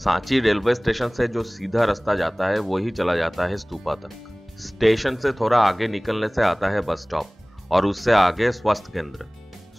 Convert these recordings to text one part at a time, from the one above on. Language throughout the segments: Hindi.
सांची रेलवे स्टेशन से जो सीधा रास्ता जाता है, वो ही चला जाता है स्तूपा तक। स्टेशन से थोड़ा आगे निकलने से आता है बस स्टॉप और उससे आगे स्वास्थ्य केंद्र।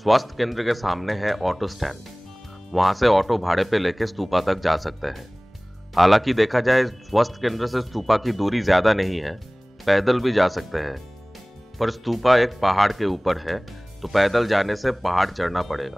स्वास्थ्य केंद्र के सामने है ऑटो स्टैंड। वहाँ से ऑटो भाड़े पे लेके स्तूपा तक जा सकते हैं। हालाँकि देखा जाए, स्वास्थ्य केंद्र से स्तूपा की दूरी ज़्यादा नहीं है, पैदल भी जा सकते हैं। पर स्तूपा एक पहाड़ के ऊपर है तो पैदल जाने से पहाड़ चढ़ना पड़ेगा।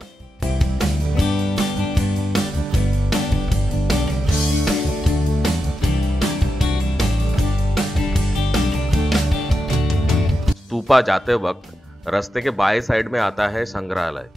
स्तूपा जाते वक्त रास्ते के बाएँ साइड में आता है संग्रहालय।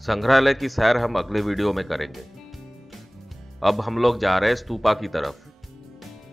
संग्रहालय की सैर हम अगले वीडियो में करेंगे। अब हम लोग जा रहे हैं स्तूपा की तरफ़।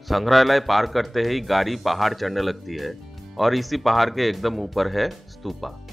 संग्रहालय पार करते ही गाड़ी पहाड़ चढ़ने लगती है और इसी पहाड़ के एकदम ऊपर है स्तूपा।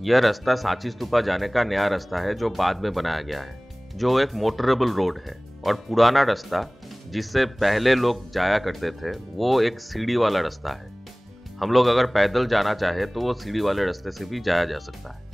यह रास्ता सांची स्तूपा जाने का नया रास्ता है जो बाद में बनाया गया है, जो एक मोटरेबल रोड है और पुराना रास्ता जिससे पहले लोग जाया करते थे, वो एक सीढ़ी वाला रास्ता है। हम लोग अगर पैदल जाना चाहे तो वो सीढ़ी वाले रास्ते से भी जाया जा सकता है।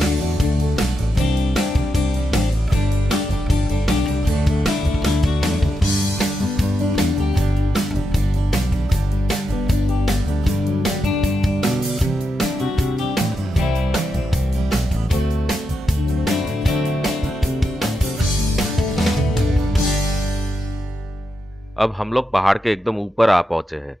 अब हम लोग पहाड़ के एकदम ऊपर आ पहुँचे हैं।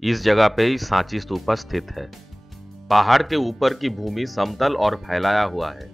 इस जगह पे ही सांची स्तूपा स्थित है। पहाड़ के ऊपर की भूमि समतल और फैलाया हुआ है।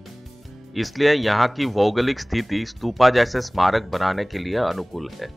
इसलिए यहाँ की भौगोलिक स्थिति स्तूपा जैसे स्मारक बनाने के लिए अनुकूल है।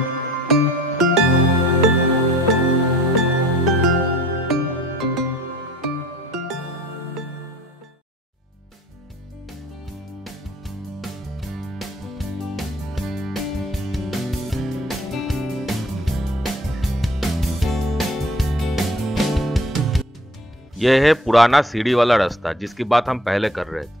पुराना सीढ़ी वाला रास्ता, जिसकी बात हम पहले कर रहे थे।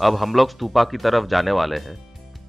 अब हम लोग स्तूपा की तरफ़ जाने वाले हैं।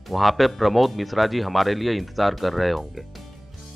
वहाँ पे प्रमोद मिश्रा जी हमारे लिए इंतज़ार कर रहे होंगे।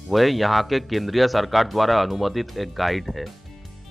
वह यहाँ के केंद्रीय सरकार द्वारा अनुमोदित एक गाइड है।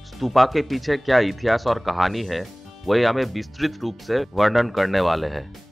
स्तूपा के पीछे क्या इतिहास और कहानी है वह हमें विस्तृत रूप से वर्णन करने वाले हैं।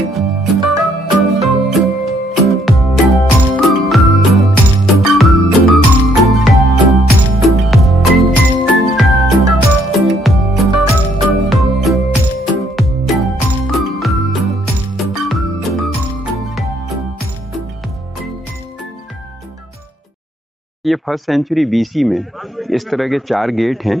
ये फ़र्स्ट सेंचुरी बीसी में इस तरह के चार गेट हैं।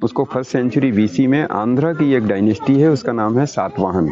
उसको फ़र्स्ट सेंचुरी बीसी में आंध्रा की एक डायनेस्टी है, उसका नाम है सातवाहन।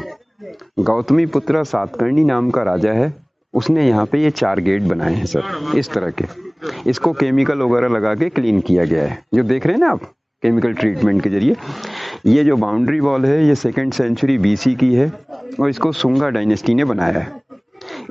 गौतमी पुत्र सातकर्णी नाम का राजा है। उसने यहाँ पे ये चार गेट बनाए हैं सर इस तरह के। इसको केमिकल वगैरह लगा के क्लीन किया गया है। जो देख रहे हैं ना आप केमिकल ट्रीटमेंट के ज़रिए? ये जो बाउंड्री वॉल है, ये सेकेंड सेंचुरी बीसी की है और इसको सुंगा डायनेस्टी ने बनाया है।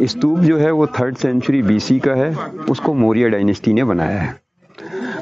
स्तूप जो है वो थर्ड सेंचुरी बीसी का है, उसको मौर्य डायनेस्टी ने बनाया है।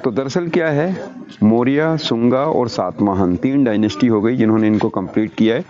तो दरअसल क्या है, मौर्य, सुंगा और सातवाहन तीन डायनेस्टी हो गई जिन्होंने इनको कंप्लीट किया है।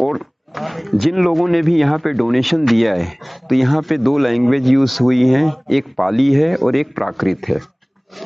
और जिन लोगों ने भी यहाँ पे डोनेशन दिया है तो यहाँ पे दो लैंग्वेज यूज़ हुई हैं, एक पाली है और एक प्राकृत है।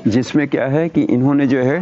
जिसमें क्या है कि इन्होंने जो है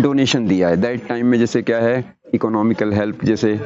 डोनेशन दिया है। दैट टाइम में जैसे क्या है इकोनॉमिकल हेल्प जैसे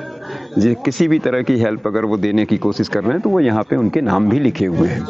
किसी भी तरह की हेल्प अगर वो देने की कोशिश कर रहे हैं तो वो यहाँ पे उनके नाम भी लिखे हुए हैं।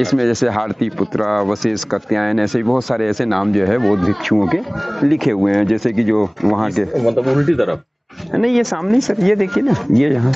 इसमें जैसे हारती पुत्रा वशिष्ठ कत्यायन ऐसे बहुत सारे ऐसे नाम जो है वो भिक्षुओं के लिखे हुए हैं जैसे कि जो वहाँ के मतलब उल्टी तरफ़ नहीं ये सामने सर ये देखिए ना ये यहाँ।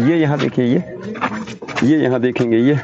ये यहाँ देखिए ये। ये यहाँ देखेंगे ये।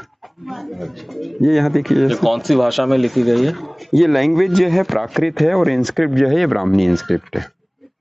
ये यहाँ देखिए कौन सी भाषा में लिखी गई है? ये लैंग्वेज जो है प्राकृत है और इंस्क्रिप्ट जो है ये ब्राह्मणी इंस्क्रिप्ट है।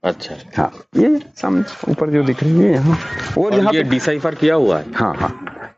अच्छा। हाँ ये सामने ऊपर जो दिख रही है यहाँ। और और यहाँ पे डिसाइफर किया हुआ है? हाँ हाँ।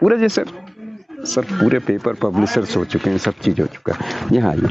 पूरा जैसे सर पूरे पेपर पब्लिशर्स हो चुके हैं सब चीज़ हो चुका है। यहाँ आइए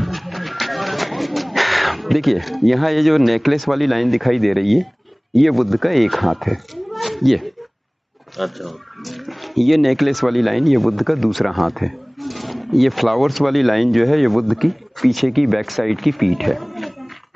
देखिए यहाँ ये जो नेकलेस वाली लाइन दिखाई दे रही है ये बुद्ध का एक हाथ है। ये। अच्छा। ये नेकलेस वाली लाइन ये बुद्ध का दूसरा हाथ है। ये फ्लावर्स वाली लाइन जो है ये बुद्ध की पीछे की बैक साइड की पीठ है।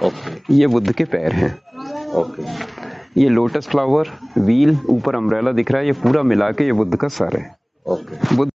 ओके ये बुद्ध के पैर हैं। ओके ये लोटस फ्लावर व्हील ऊपर अम्ब्रेला दिख रहा है ये पूरा मिला के ये बुद्ध का सर है। ओके बुद्ध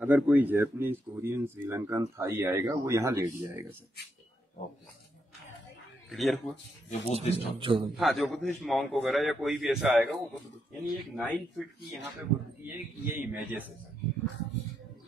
अगर कोई जैपनीज कोरियन श्रीलंकन थाई आएगा वो यहाँ लेट जाएगा सर। ओके क्लियर हुआ? जो बुद्धिस्ट हाँ। जो बुद्धिस्ट मॉन्क वगैरह या कोई भी ऐसा आएगा वो बुद्ध यानी एक नाइन फीट की यहाँ पे बुद्ध की एक ये इमेजेस है सर।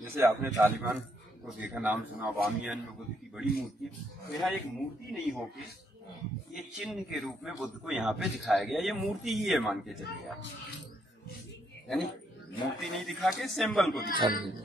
जैसे आपने तालिबान को देखा नाम सुना बामियान में बुद्ध की बड़ी मूर्ति है। तो यहाँ एक मूर्ति नहीं होके ये चिन्ह के रूप में बुद्ध को यहाँ पे दिखाया गया। ये मूर्ति ही है मान के चलिए आप। यानी मूर्ति नहीं दिखा के सिंबल को दिखा। दीजिए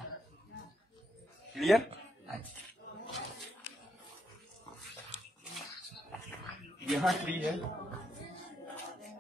क्लियर यहाँ ट्री है।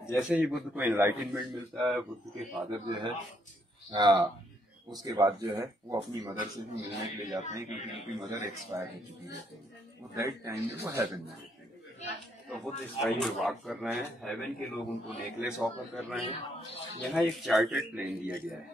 जैसे ही बुद्ध को एनलाइटनमेंट मिलता है बुद्ध के फादर जो है आ, उसके बाद जो है वो अपनी मदर से भी मिलने के लिए जाते हैं क्योंकि उनकी मदर एक्सपायर हो चुकी रहती है। वो दैट टाइम में वो हेवन में रहते हैं। तो बुद्ध इस टाइम में वॉक कर रहे हैं। हेवन के लोग उनको नेकलेस ऑफ़र कर रहे हैं। यहाँ एक चार्टेड प्लेन दिया गया है।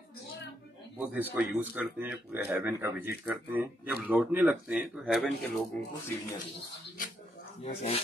बुद्ध इसको यूज़ करते हैं पूरे हेवन का विज़िट करते हैं। जब लौटने लगते हैं तो हेवन के लोग उनको सीढ़ियाँ देते हैं।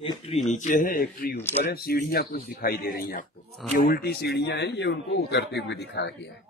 एक ट्री नीचे है एक ट्री ऊपर है। सीढ़ियाँ कुछ दिखाई दे रही हैं आपको। ये उल्टी सीढ़ियाँ हैं ये उनको उतरते हुए दिखाया गया है।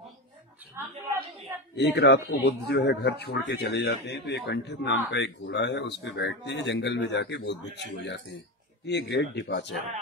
एक रात को बुद्ध जो है घर छोड़ के चले जाते हैं तो ये कंठक नाम का एक घोड़ा है, उस पर बैठते हैं, जंगल में जाके बहुत भिक्षु हो जाते हैं। ये ग्रेट डिपाचर है।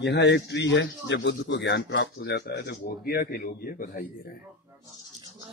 यहाँ एक ट्री है, जब बुद्ध को ज्ञान प्राप्त हो जाता है तो बोधगया के लोग ये बधाई दे रहे हैं।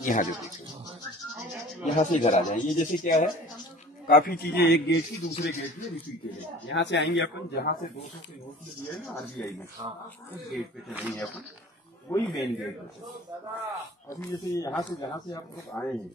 यहाँ जो देखो, यहाँ से इधर आ जाए ये जैसे क्या है, काफ़ी चीज़ें एक गेट की, दूसरे गेट में रिपीटेड है यहाँ से आएँगे अपन, जहाँ से दो सौ के नोट है ना आरबीआई में। उस गेट पे चलेंगे अपन। वही मेन गेट है। अभी जैसे यहाँ से जहाँ से आप लोग आए हैं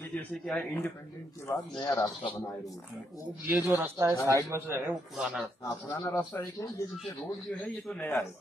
ये जैसे क्या है इंडिपेंडेंट के बाद नया रास्ता बनाए रोड ये जो रास्ता है साइड में जो है वो पुराना रास्ता हाँ। पुराना रास्ता एक है ये जैसे रोड जो है ये तो नया है।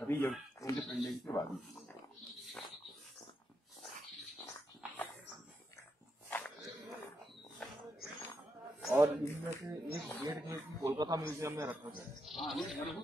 अभी जब इंडिपेंडेंट के बाद। और इनमें से एक गेट गेट कोलकाता म्यूज़ियम में रखा गया। है हाँ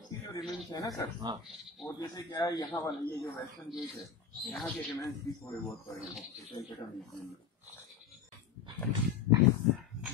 की जो रिमेन्स है ना सर हाँ। और जैसे क्या है यहाँ वाला ये जो वेस्टर्न गेट है यहाँ के रिमेन्स भी थोड़े बहुत पड़े हैं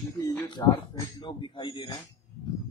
देखिए ये जो चार लोग दिखाई दे रहे हैं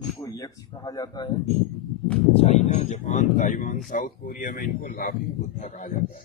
इनको यक्ष कहा जाता है। China Japan Taiwan South Korea में इनको लाफिंग बुद्धा कहा जाता है।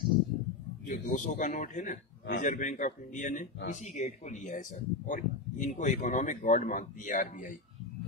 जो 200 का नोट है ना? रिज़र्व बैंक ऑफ़ इंडिया ने इसी गेट को लिया है सर। और इनको इकोनॉमिक गॉड मानती है आरबीआई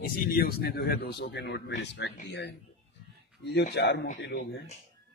इसीलिए उसने जो है 200 के नोट में रिस्पेक्ट दिया है इनको। ये जो चार मोटे लोग हैं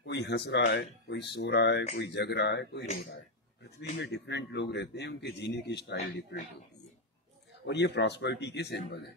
कोई हंस रहा है कोई सो रहा है कोई जग रहा है कोई रो रहा है। पृथ्वी में डिफरेंट लोग रहते हैं उनके जीने की स्टाइल डिफरेंट होती है। और ये प्रॉस्पर्टी के सिंबल है।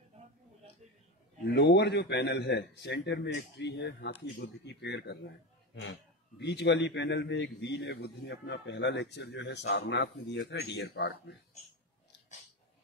लोअर जो पैनल है सेंटर में एक ट्री है हाथी बुद्ध की पेयर कर रहा है। बीच वाली पैनल में एक व्हील है, बुद्ध ने अपना पहला लेक्चर जो है सारनाथ में दिया था, डियर पार्क में।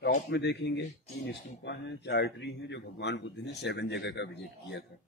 टॉप में देखेंगे, तीन स्तूपा हैं, चार ट्री हैं जो भगवान बुद्ध ने सेवन जगह का विज़िट किया था।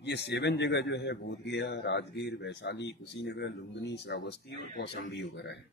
ये सेवन जगह जो है बोध गया राजगीर, वैशाली, कुशीनगर, लुम्बिनी, श्रावस्ती और कौसम्बी वगैरह है।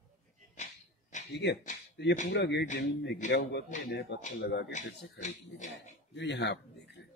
ठीक है? तो ये पूरा गेट ज़मीन में गिरा हुआ था नए पत्थर लगा के फिर से खड़े किए गए जो यहाँ आप देख रहे हैं।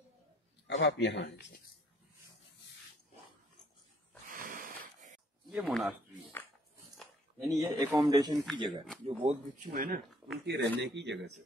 अब आप यहाँ हैं सर ये मोनास्ट्री है। यानी ये एकोमोडेशन की जगह जो बौद्ध भिक्षु है ना उनके रहने की जगह से।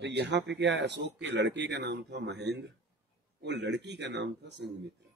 तो यहाँ पे क्या अशोक के लड़के का नाम था महेंद्र वो लड़की का नाम था संगमित्र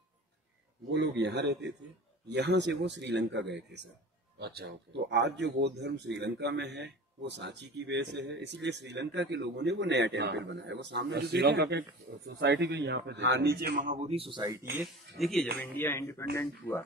वो लोग यहाँ रहते थे यहाँ से वो श्रीलंका गए थे सर। अच्छा ओके। तो आज जो बौद्ध धर्म श्रीलंका में है वो सांची की वजह से है इसीलिए श्रीलंका के लोगों ने वो नया टेंपल हाँ। बनाया वो सामने जो श्रीलंका सोसाइटी भी यहाँ पे हाँ है। नीचे महाबोधि सोसाइटी है। देखिए जब इंडिया इंडिपेंडेंट हुआ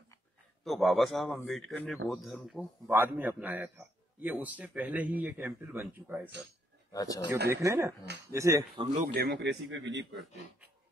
तो बाबा साहब अंबेडकर ने बौद्ध धर्म को बाद में अपनाया था। ये उससे पहले ही ये टेंपल बन चुका है सर। अच्छा। जो देख रहे हैं ना हाँ। जैसे हम लोग डेमोक्रेसी पे बिलीव करते हैं।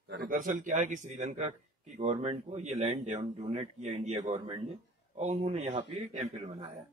तो दरअसल क्या है कि श्रीलंका की गवर्नमेंट को ये लैंड डोनेट किया इंडिया गवर्नमेंट ने और उन्होंने यहाँ पे टेंपल बनाया।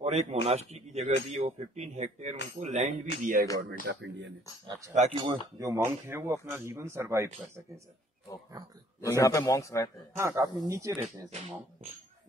और एक मोनास्ट्री की जगह दी वो 15 हेक्टेयर उनको लैंड भी दिया है गवर्नमेंट ऑफ़ इंडिया ने। अच्छा। ताकि वो जो मॉन्क है वो अपना जीवन सरवाइव कर सके सर। यहाँ पे मॉन्क्स रहते हैं। हाँ काफ़ी नीचे रहते हैं सर मॉन्क।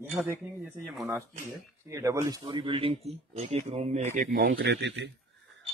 यहाँ देखेंगे जैसे ये मोनास्ट्री है ये डबल स्टोरी बिल्डिंग थी। एक एक रूम में एक एक मॉन्क रहते थे।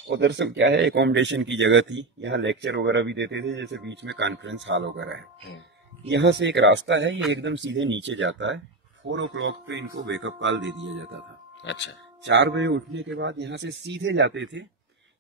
और दरअसल क्या है एकोमोडेशन की जगह थी। यहाँ लेक्चर वगैरह भी देते थे जैसे बीच में कॉन्फ्रेंस हॉल वगैरह है। यहाँ से एक रास्ता है ये एकदम सीधे नीचे जाता है। फोर ओ क्लॉक पे इनको वेकअप कॉल दे दिया जाता था। अच्छा। चार बजे उठने के बाद यहाँ से सीधे जाते थे।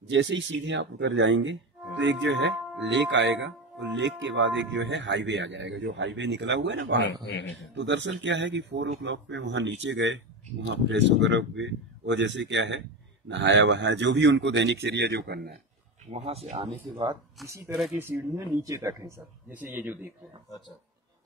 जैसे ही सीधे आप उतर जाएँगे तो एक जो है लेक आएगा। और लेक के बाद एक जो है हाईवे आ जाएगा। जो हाईवे निकला हुआ है ना बाहर हम्म, तो दरअसल क्या है कि फोर ओ क्लॉक पे वहाँ नीचे गए वहाँ फ्रेश वगैरह हुए और जैसे क्या है नहाया वहाया जो भी उनको दैनिक चर्या जो करना है वहाँ से आने के बाद इसी तरह की सीढ़ियाँ नीचे तक है सर जैसे ये जो देख रहे हैं। अच्छा।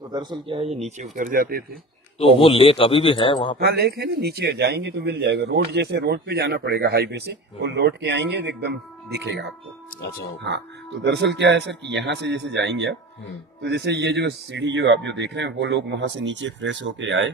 तो दरअसल क्या है ये नीचे उतर जाते थे तो वो लेक अभी भी है वहाँ हाँ पर लेक है ना नीचे जाएँगे तो मिल जाएगा। रोड जैसे रोड पे जाना पड़ेगा हाईवे से और लौट के आएँगे एकदम दिखेगा आपको। अच्छा। हाँ तो दरअसल क्या है सर कि यहाँ से जैसे जाएँगे आप हम्म, तो जैसे ये जो सीढ़ी जो आप जो देख रहे हैं वो लोग वहाँ से नीचे फ्रेश होके आए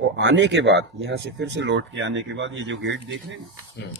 और आने के बाद यहाँ से फिर से लौट के आने के बाद ये जो गेट देख रहे हैं हम्म,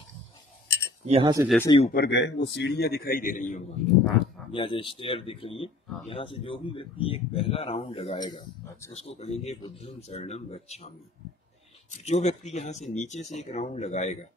यहाँ से जैसे ही ऊपर गए वो सीढ़ियाँ दिखाई दे रही हैं। यहाँ से स्टेयर दिख रही है हाँ। यहाँ से जो भी व्यक्ति एक पहला राउंड लगाएगा अच्छा। उसको कहेंगे बुद्धम शरणम गच्छामि। जो व्यक्ति यहाँ से नीचे से एक राउंड लगाएगा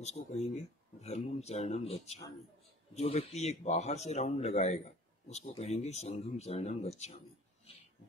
उसको कहेंगे धर्मम शरणम गच्छामि। जो व्यक्ति एक बाहर से राउंड लगाएगा उसको कहेंगे संघम शरणम गच्छामि।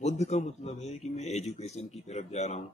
बुद्ध का मतलब है कि मैं एजुकेशन की तरफ़ जा रहा हूँ।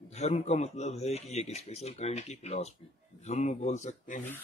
धर्म का मतलब है कि एक स्पेशल काइंड की फिलॉसफी धम्म बोल सकते हैं।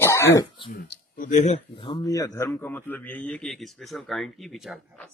हम्म, तो देखो, धम्म या धर्म का मतलब यही है कि एक स्पेशल काइंड की विचारधारा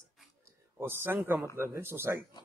और संघ का मतलब है सोसाइटी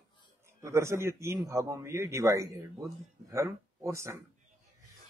तो दरअसल ये तीन भागों में ये डिवाइड है, बुद्ध, धर्म और संघ।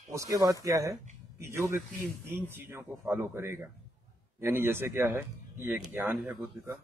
उसके बाद क्या है कि जो व्यक्ति इन तीन चीज़ों को फॉलो करेगा, यानी जैसे क्या है कि एक ज्ञान है बुद्ध का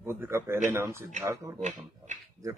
बुद्ध का पहले नाम सिद्धार्थ और गौतम था। जब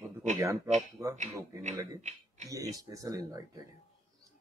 बुद्ध को ज्ञान प्राप्त हुआ तो लोग कहने लगे कि ये स्पेशल इनलाइटेड है।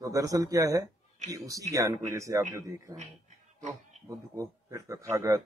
तो दरअसल क्या है कि उसी ज्ञान को जैसे आप जो देख रहे हैं। तो बुद्ध को फिर तथागत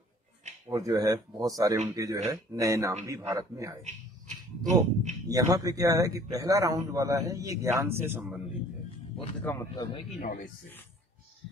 और जो है बहुत सारे उनके जो है नए नाम भी भारत में आए। तो यहाँ पे क्या है कि पहला राउंड वाला है ये ज्ञान से संबंधित है। बुद्ध का मतलब है कि नॉलेज से।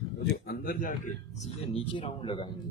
तो जो अंदर जाके सीधे नीचे राउंड लगाएँगे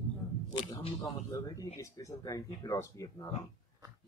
वो धम्म का मतलब है कि एक स्पेशल काइंड की फिलोसफी अपना रहा हूँ।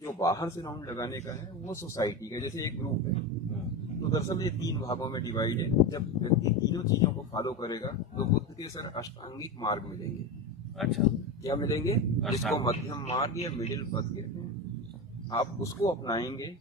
जो बाहर से राउंड लगाने का है वो सोसाइटी का जैसे एक ग्रुप है। तो दरअसल ये तीन भागों में डिवाइड है। जब व्यक्ति तीनों चीज़ों को फॉलो करेगा तो बुद्ध के सर अष्टांगिक मार्ग मिलेंगे। अच्छा। क्या मिलेंगे? जिसको मध्यम मार्ग या मिडिल पथ कहते हैं। आप उसको अपनाएँगे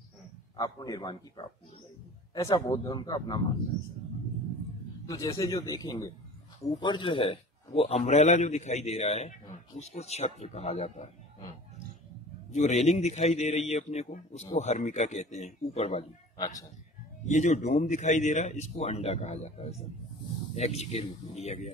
आपको निर्वाण की प्राप्ति हो जाएगी ऐसा बौद्ध धर्म का अपना मानना है। तो जैसे जो देखेंगे ऊपर जो है वो अम्ब्रेला जो दिखाई दे रहा है उसको छत्र कहा जाता है। जो रेलिंग दिखाई दे रही है अपने को उसको हर्मिका कहते हैं ऊपर वाली। अच्छा। ये जो डोम दिखाई दे रहा है इसको अंडा कहा जाता है सर। एक्स के रूप में लिया गया।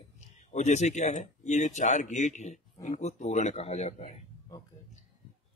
और जैसे क्या है ये जो चार गेट हैं इनको तोरण कहा जाता है। ओके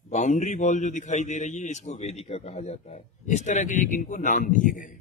बाउंड्री वॉल जो दिखाई दे रही है इसको वेदिका कहा जाता है। इस तरह के एक इनको नाम दिए गए हैं।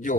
जो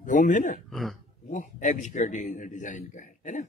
डोम है ना हम्म, वो एग्ज का डिज़ाइन का है है ना?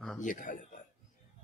हाँ। ये कहा जाता है।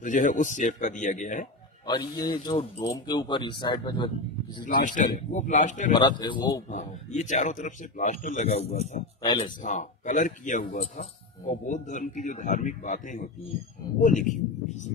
तो जो है उस शेप का दिया गया है। और ये जो डोम के ऊपर इस साइड पर जो प्लास्टर है वो प्लास्टर है। परत है वो हाँ, ये चारों तरफ़ से प्लास्टर लगा हुआ था। पहले से। हाँ कलर किया हुआ था और बौद्ध धर्म की जो धार्मिक बातें होती हैं वो लिखी हुई थी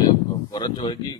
ये परत जो है कि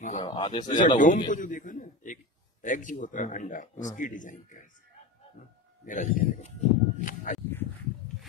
आधे से ज़्यादा हो डोम को जो देखा ना एक एग जो होता है अंडा उसकी डिज़ाइन का है हाँ, मेरा ये कहने का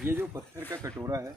ये जो पत्थर का कटोरा है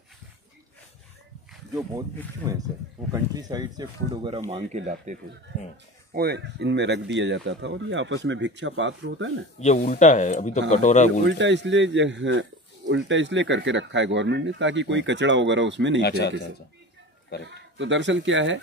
जो बौद्ध भिक्षु हैं सर वो कंट्री साइड से फ़ूड वगैरह मांग के लाते थे। हम्म। वो इनमें रख दिया जाता था और ये आपस में भिक्षा पात्र होता है ना? ये उल्टा है अभी तो हाँ, कटोरा उल्टा। उल्टा इसलिए उल्टा इसलिए करके रखा है गवर्नमेंट ने ताकि कोई कचरा वगैरह उसमें नहीं अच्छा अच्छा अच्छा तो दरअसल क्या है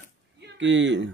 कि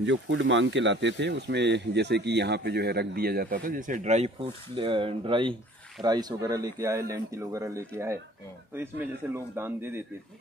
जो फ़ूड मांग के लाते थे उसमें जैसे कि यहाँ पे जो है रख दिया जाता था जैसे ड्राई फ्रूट्स ड्राई राइस वगैरह लेके आए लेंटिल वगैरह लेके आए तो इसमें जैसे लोग दान दे देते थे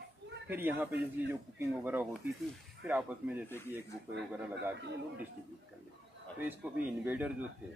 फिर यहाँ पे जैसे जो कुकिंग वगैरह होती थी फिर आपस में जैसे कि एक बुफे वगैरह लगा के ये लोग डिस्ट्रीब्यूट कर लेते तो इसको भी इन्वेडर जो थे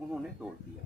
उन्होंने तोड़ दिया।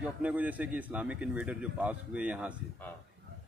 जो अपने को जैसे कि इस्लामिक इन्वेडर जो पास हुए यहाँ से हाँ।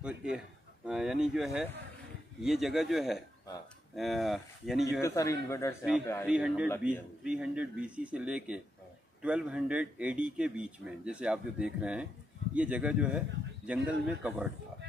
तो ये यानी जो है ये जगह जो है हाँ। यानी जो है सारे inverters three hundred B three hundred B C से लेके ट्वेल्व हंड्रेड ए डी के बीच में जैसे आप जो देख रहे हैं ये जगह जो है जंगल में कवर्ड था।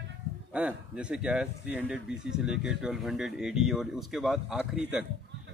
हाँ? जैसे क्या है थ्री हंड्रेड बी सी से लेके ट्वेल्व हंड्रेड ए डी और उसके बाद आखिरी तक।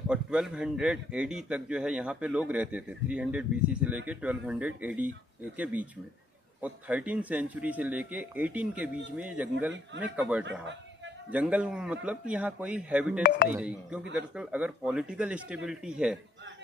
और 1200 हंड्रेड तक जो है, यहाँ पे लोग रहते थे 300 हंड्रेड सी लेके 1200 हंड्रेड के बीच में। और थर्टीन सेंचुरी से लेके एटीन के बीच में जंगल में कवर्ड रहा। जंगल मतलब कि यहाँ कोई हैबिटेंस नहीं रहेगी क्योंकि दरअसल अगर पॉलिटिकल स्टेबिलिटी है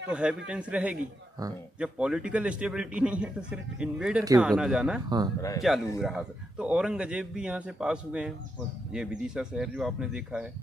तो हैबिटेंस रहेगी। हाँ। जब पॉलिटिकल स्टेबिलिटी नहीं है तो सिर्फ़ इन्वेडर का आना जाना हाँ। चालू रहा था। तो औरंगज़ेब भी यहाँ से पास हुए हैं और ये विदिशा शहर जो आपने देखा है।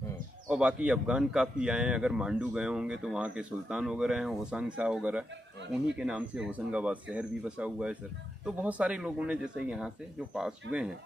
और बाकी अफगान काफ़ी आए हैं अगर मांडू गए होंगे तो वहाँ के सुल्तान वगैरह हैं होसंग शाह वगैरह। उन्हीं के नाम से होशंगाबाद शहर भी बसा हुआ है सर। तो बहुत सारे लोगों ने जैसे यहाँ से जो पास हुए हैं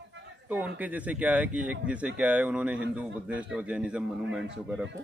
तो उनके जैसे क्या है कि एक जैसे क्या है उन्होंने हिंदू बुद्धिस्ट और जैनिज्म मोनूमेंट्स वगैरह को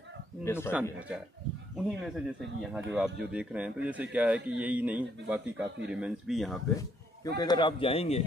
नुकसान पहुँचाया। उन्हीं में से जैसे कि यहाँ जो आप जो देख रहे हैं तो जैसे क्या है कि यही नहीं बाकी काफ़ी रिमेंट्स भी यहाँ पे। क्योंकि अगर आप जाएँगे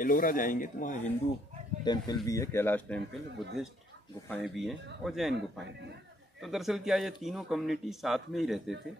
एलोरा जाएँगे तो वहाँ हिंदू टेंपल भी है कैलाश टेंपल बुद्धिस्ट गुफाएँ भी हैं और जैन गुफाएँ भी हैं। तो दरअसल क्या ये तीनों कम्युनिटी साथ में ही रहते थे।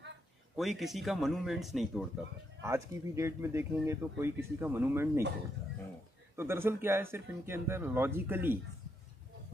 कोई किसी का मोनूमेंट्स नहीं तोड़ता था। आज की भी डेट में देखेंगे तो कोई किसी का मोनूमेंट नहीं तोड़ता। तो दरअसल क्या है, सिर्फ़ इनके अंदर लॉजिकली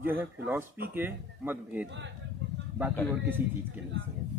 जो है फिलॉसफी के मतभेद बाकी और किसी चीज़ के नहीं।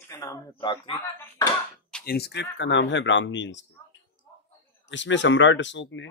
लैंग्वेज का नाम है प्राकृत इंस्क्रिप्ट का नाम है ब्राह्मणी इंस्क्रिप्ट इसमें सम्राट अशोक ने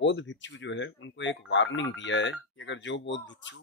बौद्ध भिक्षु जो है उनको एक वार्निंग दिया है कि अगर जो बौद्ध भिक्षु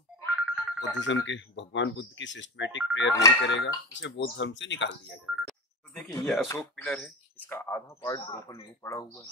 बुद्धिज्म के भगवान बुद्ध की सिस्टमेटिक प्रेयर नहीं करेगा उसे बौद्ध धर्म से निकाल दिया जाएगा। तो देखिए ये अशोक पिलर है इसका आधा पार्ट ब्रोकन वो पड़ा हुआ है।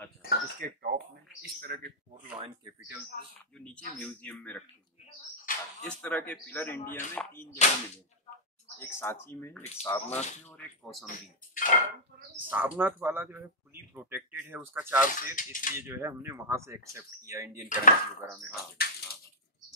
अच्छा। इसके टॉप में इस तरह के फोर लाइन कैपिटल थे जो नीचे म्यूज़ियम में रखे हुए इस तरह के पिलर इंडिया में तीन जगह मिले एक सांची में एक सारनाथ में और एक कौसम्बी सारनाथ वाला जो है फुली प्रोटेक्टेड है उसका चार शेर इसलिए जो है हमने वहाँ से एक्सेप्ट किया इंडियन करेंसी वगैरह में। हाँ।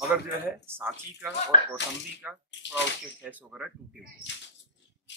मगर जो है सांची का और कौसम्बी का थोड़ा उसके फेस वगैरह टूटे हुए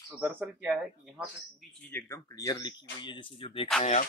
तो दरअसल क्या है कि यहाँ पे पूरी चीज़ एकदम क्लियर लिखी हुई है जैसे जो देख रहे हैं आप।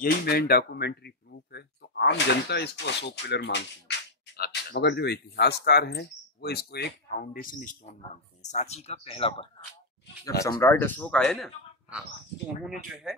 यही मेन डॉक्यूमेंट्री प्रूफ है। तो आम जनता इसको अशोक पिलर मानती है। अच्छा। मगर जो इतिहासकार हैं वो इसको एक फाउंडेशन स्टोन मानते हैं। सांची का पहला पत्थर जब सम्राट अशोक आए ना तो उन्होंने जो है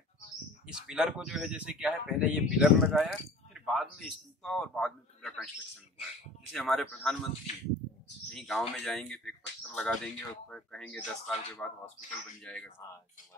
इस पिलर को जो है जैसे क्या है पहले ये पिलर लगाया फिर बाद में स्तूपा और बाद में पूरा कंस्ट्रक्शन हुआ जैसे हमारे प्रधानमंत्री कहीं गाँव में जाएँगे तो एक पत्थर लगा देंगे और कहेंगे दस साल के बाद हॉस्पिटल बन जाएगा।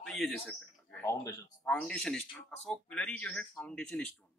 तो ये जैसे है। Foundation foundation stone Ashok pillar ही जो है फाउंडेशन स्टोन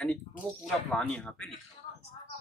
यानी वो पूरा प्लान यहाँ पे लिखा हुआ है।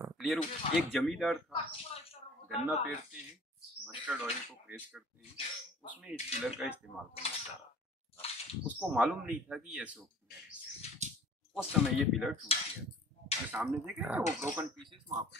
क्लियर एक जमींदार था गन्ना पेरते हैं मस्टर्ड ऑयल को प्रेस करते हैं उसमें इस पिलर का इस्तेमाल करना चाह रहा था। उसको मालूम नहीं था कि ये उस समय ये पिलर टूट गया और सामने देखे ना वो ब्रोकन पीसेस वहाँ पर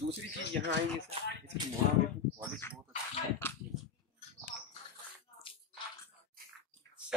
दूसरी चीज़ यहाँ आएँगे सर इसकी मोनालिथिक पॉलिश बहुत अच्छी है।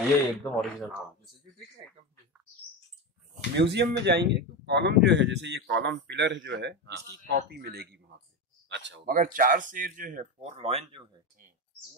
ये एकदम ओरिजिनल म्यूज़ियम में जाएँगे तो कॉलम जो है जैसे ये कॉलम पिलर जो है हाँ। इसकी कॉपी मिलेगी वहाँ पे। अच्छा मगर चार शेर जो है फोर लॉइन जो है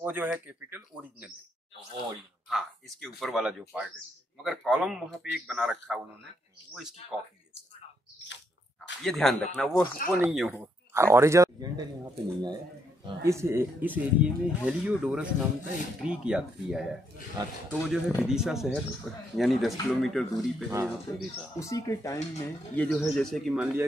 वो जो है कैपिटल ओरिजिनल है। वो हाँ इसके ऊपर वाला जो पार्ट है। मगर कॉलम वहाँ पे एक बना रखा है उन्होंने वो इसकी कॉपी है हाँ, ये ध्यान रखना वो वो नहीं है वो। और ही यहाँ पे नहीं आया। इस इस एरिया में हेलियोडोरस नाम का एक ग्रीक यात्री आया है। अच्छा। तो वो जो है विदिशा शहर यानी 10 किलोमीटर दूरी पे है यहाँ पे। उसी के टाइम में ये जो है जैसे कि मान लिया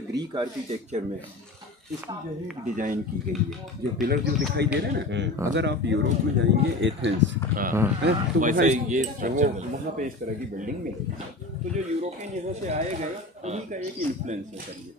ग्रीक आर्किटेक्चर में इसकी जो है डिज़ाइन की गई है। जो पिलर जो दिखाई दे रहे हैं ना अगर आप यूरोप में जाएँगे एथेंस हैं, तो वहाँ वैसे ये वहाँ पे इस तरह की बिल्डिंग मिलेगी। तो जो यूरोपियन यहाँ से आए गए उन्हीं का एक इन्फ्लुएंस है सर ये।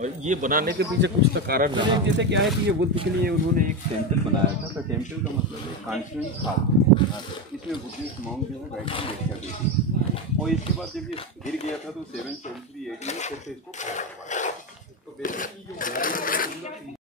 और ये बनाने के पीछे कुछ तो कारण रहा। जैसे क्या है कि ये बुद्ध के लिए उन्होंने एक टेंपल बनाया था तो टेंपल का मतलब है कॉन्फ्रेंस हॉल इसमें बुद्धिस्ट मॉन्ग जो है बैठ कर लेक्चर दी थी और इसके बाद जब ये गिर गया था तो सेवन सेंचुरी एडी में फिर से इसको तो बेसिकली जो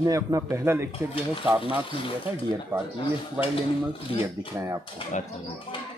ने अपना पहला लेक्चर जो है सारनाथ में दिया था डियर पार्क में। ये वाइल्ड एनिमल्स डियर दिख रहे हैं आपको। अच्छा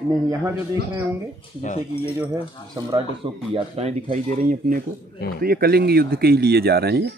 नहीं यहाँ जो देख रहे होंगे जैसे कि ये जो है सम्राट अशोक की यात्राएँ दिखाई दे रही हैं अपने को। तो ये कलिंग युद्ध के ही लिए जा रहे हैं।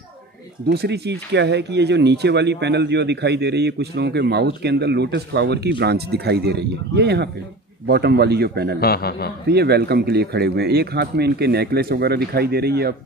दूसरी चीज़ क्या है कि ये जो नीचे वाली पैनल जो दिखाई दे रही है कुछ लोगों के माउथ के अंदर लोटस फ्लावर की ब्रांच दिखाई दे रही है। ये यहाँ पे बॉटम वाली जो पैनल है। हाँ हाँ हाँ। तो ये वेलकम के लिए खड़े हुए हैं। एक हाथ में इनके नेकलेस वगैरह दिखाई दे रही है आप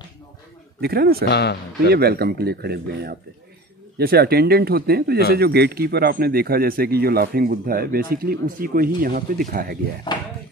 दिख रहा है ना सर हाँ, हाँ, तो ये वेलकम के लिए खड़े हुए हैं यहाँ पे। जैसे अटेंडेंट होते हैं तो जैसे जो गेट कीपर आपने देखा जैसे कि जो लाफिंग बुद्धा है बेसिकली उसी को ही यहाँ पे दिखाया गया है।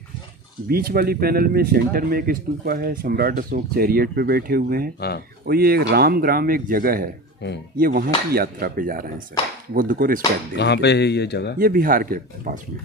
बीच वाली पैनल में सेंटर में एक स्तूपा है सम्राट अशोक चैरियट पे बैठे हुए हैं। हाँ। और ये एक राम ग्राम एक जगह है। हम्म। ये वहाँ की यात्रा पे जा रहे हैं सर। बुद्ध को रिस्पेक्ट दे कहाँ पे है ये जगह? ये बिहार के पास में।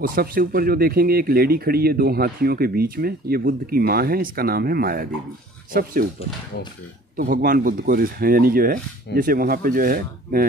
और सबसे ऊपर जो देखेंगे एक लेडी खड़ी है दो हाथियों के बीच में। ये बुद्ध की माँ है इसका नाम है माया देवी सबसे ऊपर। ओके। तो भगवान बुद्ध को यानी जो है जैसे वहाँ पे जो है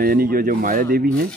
यानी जो जो माया देवी हैं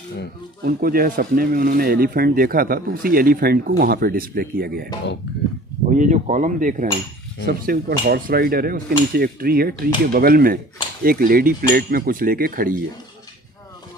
उनको जो है सपने में उन्होंने एलिफेंट देखा था तो उसी एलिफेंट को वहाँ पे डिस्प्ले किया गया है। ओके। और ये जो कॉलम देख रहे हैं सबसे ऊपर हॉर्स राइडर है उसके नीचे एक ट्री है ट्री के बगल में एक लेडी प्लेट में कुछ लेके खड़ी है।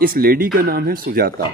इस लेडी का नाम है सुजाता।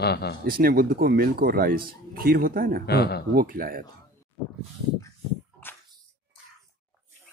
हाँ हाँ। इसने बुद्ध को मिल्क और राइस खीर होता है ना वो खिलाया था।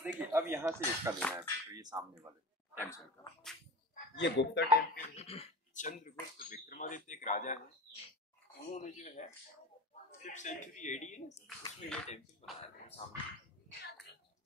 देखिए, अब यहाँ से इसका लेना है तो ये सामने वाले टेंपल का। ये गुप्ता टेंपल चंद्रगुप्त विक्रमादित्य एक राजा है। उन्होंने जो है, फिफ्थ सेंचुरी एडी है उसमें ये टेंपल बनाया था सामने।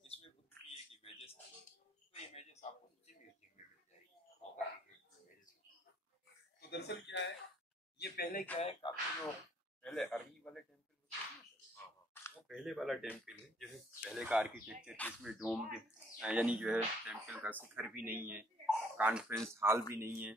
इसमें बुद्ध की एक इमेजेस है। वो इमेजेस आपको नीचे म्यूज़ियम में मिल जाएगी। तो दरअसल क्या है, ये पहले क्या है, काफ़ी जो पहले अरबी वाले टेंपल थे पहले वाला टेंपल है जो है पहले का आर्किटेक्चर इसमें डोम भी यानी जो है टेंपल का शिखर भी नहीं है कॉन्फ्रेंस हॉल भी नहीं है,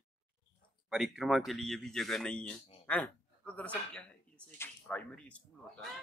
परिक्रमा के लिए भी जगह नहीं है, हैं? तो दरअसल क्या है, जैसे एक प्राइमरी स्कूल होता है,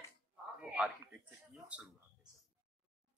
वो आर्किटेक्चर की एक शुरुआत है,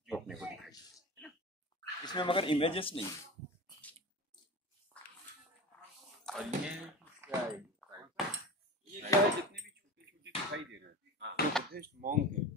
जो अपने को दिखाई है इसमें मगर इमेजेस नहीं है। और ये क्या है? ये क्या है? जितने भी छोटे छोटे दिखाई दे रहे हैं जो बुद्धिस्ट मॉन्क हैं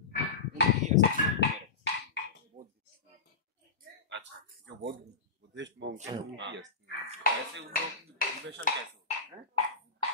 अच्छा जो बौद्ध बुद्धिस्ट मॉन्क हैं। उनकी अस्थियाँ ऐसे उन लोगों की कैसे होता हैं?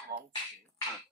monks के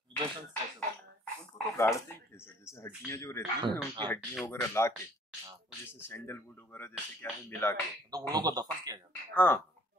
रिजर्वेशन कैसे होता है उनको तो गाड़ते ही थे सर जैसे हड्डियाँ जो रहती हैं उनकी हड्डियाँ वगैरह ला के तो जैसे सैंडलवुड वगैरह जैसे क्या है मिला के तो उन लोगों को दफन किया जाता है हाँ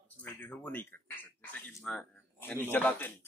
उसमें जो है वो नहीं करते सर जैसे कि मैं यानी जलाते नहीं।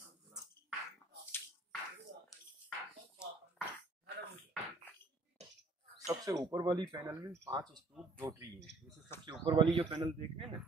सबसे ऊपर वाली पैनल में पाँच स्तूप दो ट्री है। जैसे सबसे ऊपर वाली जो पैनल देख रहे हैं ना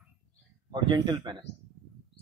ऑरिजेंटल पैनल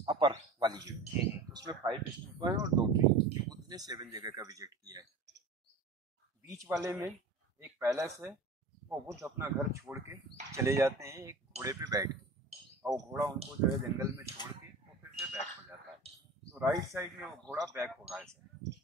अपर वाली जो। उसमें फाइव स्तूप हैं और दो ट्री बुद्ध ने सेवन जगह का विज़िट किया है। बीच वाले में एक पैलेस है और बुद्ध अपना घर छोड़ के चले जाते हैं एक घोड़े पे बैठ के। और घोड़ा उनको जो है जंगल में छोड़ के वो फिर से बैक हो जाता है। तो राइट साइड में वो घोड़ा बैक हो रहा है सर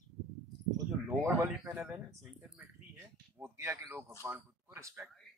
जो लोअर वाली पैनल है ना सेंटर में ट्री है, वो दिया के लोग भगवान बुद्ध को रिस्पेक्ट करें।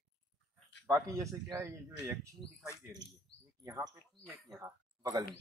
बाकी जैसे क्या है, ये जो एक्चुअली दिखाई दे रही है एक यहाँ पे थी एक यहाँ बगल में।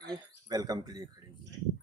ये वेलकम के लिए खड़े हुई है।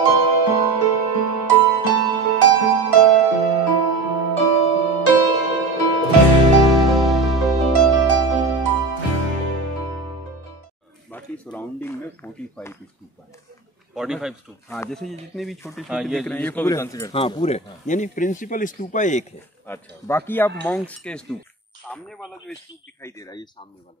फोर्टी फाइव स्तूप हाँ जैसे ये जितने भी छोटे हाँ, छोटे ये- दिख रहे हैं भी पूरे हाँ पूरे। यानी प्रिंसिपल स्तूपा एक है। अच्छा। बाकी आप मॉन्क्स के स्तूप सामने वाला जो स्तूप दिखाई दे रहा है ये सामने वाला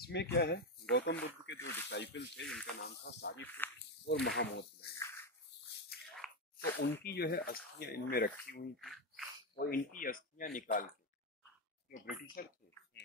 इसमें क्या है? गौतम बुद्ध के जो डिसाइपल थे इनका नाम था सारिपुत्र और महामोद तो उनकी जो है अस्थियाँ इनमें रखी हुई थी और इनकी अस्थियाँ निकाल के जो ब्रिटिशर थे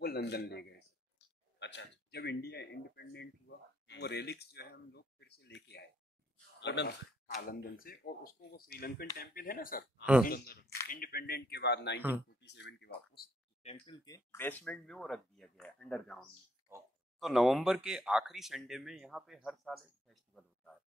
वो लंदन ले गए। अच्छा। जब इंडिया इंडिपेंडेंट हुआ वो रेलिक्स जो है हम लोग फिर से लेके आए। लंदन। हाँ लंदन से। और उसको वो श्रीलंकन टेंपल है ना सर? हाँ। इंडिपेंडेंट के बाद 1947 के बाद उस टेंपल के बेसमेंट में वो रख दिया गया अंडरग्राउंड में। तो नवंबर के आखिरी संडे में यहाँ पे हर साल एक फेस्टिवल होता है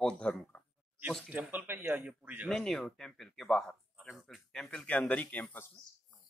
बौद्ध धर्म का। उस टेंपल पे या ये पूरी जगह? नहीं नहीं वो टेंपल के बाहर टेंपल टेंपल के अंदर ही कैंपस में।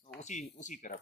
तो उसी उसी तरफ़।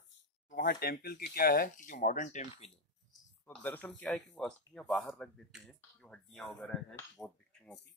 तो वहाँ टेंपल के क्या है कि जो मॉडर्न टेंपल है तो दरअसल क्या है कि वो अस्थियाँ बाहर रख देते हैं जो हड्डियाँ वगैरह हैं बौद्ध भिक्षुओं की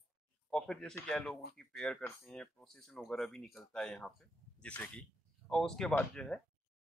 और फिर जैसे क्या है लोग उनकी प्रेयर करते हैं प्रोसेसन वगैरह भी निकलता है यहाँ पे जैसे कि। और उसके बाद जो है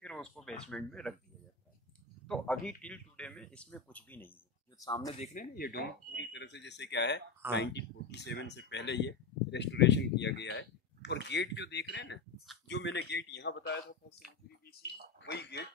फिर उसको बेसमेंट में रख दिया जाता है। तो अभी टिल टुडे में इसमें कुछ भी नहीं है। जो सामने देख रहे हैं ना ये डोम पूरी तरह से जैसे क्या है 1947 से पहले ये रेस्टोरेशन किया गया है। और गेट जो देख रहे हैं ना जो मैंने गेट यहाँ बताया था फ़र्स्ट सेंचुरी बीसी वही गेट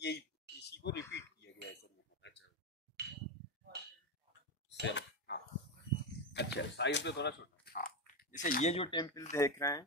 यही इसी को रिपीट किया गया है सर सेम हाँ। अच्छा साइज़ में थोड़ा छोटा। हाँ। जैसे ये जो टेंपल देख रहे हैं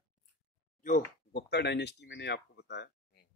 जो गुप्ता डायनेस्टी मैंने आपको बताया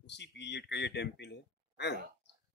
उसी पीरियड का ये टेंपल है हैं?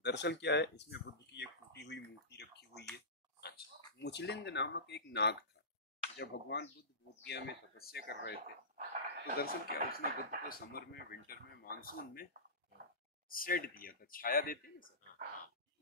दरअसल क्या है इसमें बुद्ध की एक टूटी हुई मूर्ति रखी हुई है। अच्छा। मुचलिंद नामक एक नाग था। जब भगवान बुद्ध बोधगया में तपस्या कर रहे थे तो दरअसल क्या उसने बुद्ध को समर में विंटर में मानसून में सेट दिया था छाया देते हैं सर?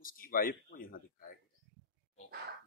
उसकी वाइफ को यहाँ दिखाया गया।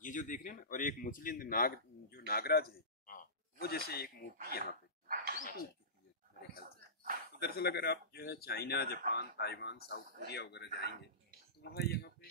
ये जो देख रहे हैं ना और एक मुचलिंद नाग जो नागराज है हाँ। वो जैसे एक मूर्ति यहाँ पे से। तो दरअसल अगर आप जो है China Japan Taiwan South Korea वगैरह जाएँगे तो वहाँ यहाँ पे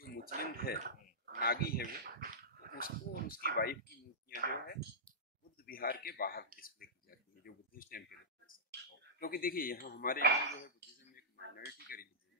जो मुचलिंद है नागी है वो तो उसको और उसकी वाइफ की मूर्तियाँ जो है बुद्ध विहार के बाहर डिस्प्ले की जाती है जो बुद्धिस्ट टेंपल क्योंकि देखिए यहाँ हमारे यहाँ जो है बुद्धिज्म एक माइनॉरिटी का रिलीजन है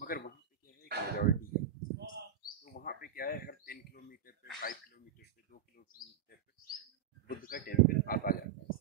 मगर वहाँ पे क्या है एक मेजॉरिटी का religion है। तो वहाँ पे क्या है, हर टेन किलोमीटर पे फाइव किलोमीटर पे, दो किलोमीटर पे बुद्ध का टेंपल आता जाता है।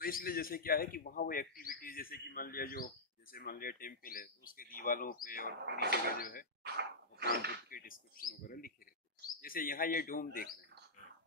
तो इसलिए जैसे क्या है कि वहाँ वो एक्टिविटीज़ जैसे कि मान लिया जो, जैसे मान लिया टेंपल है तो उसके दीवारों पे और पूरी जगह जो है भगवान बुद्ध के डिस्क्रिप्शन वगैरह लिखे रहते हैं। जैसे यहाँ ये डोम देख रहे हैं।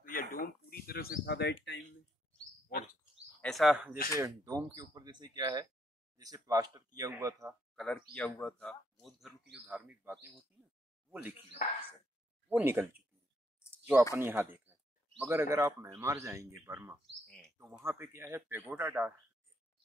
तो ये डोम पूरी तरह से था दैट टाइम में। और ऐसा, जैसे डोम के ऊपर जैसे क्या है, जैसे प्लास्टर किया हुआ था कलर किया हुआ था, बौद्ध धर्म की जो धार्मिक बातें होती हैं वो लिखी सर। वो निकल चुकी है जो अपन यहाँ देख रहे हैं। मगर अगर आप म्यांमार जाएँगे बर्मा तो वहाँ पे क्या है पेगोडा डा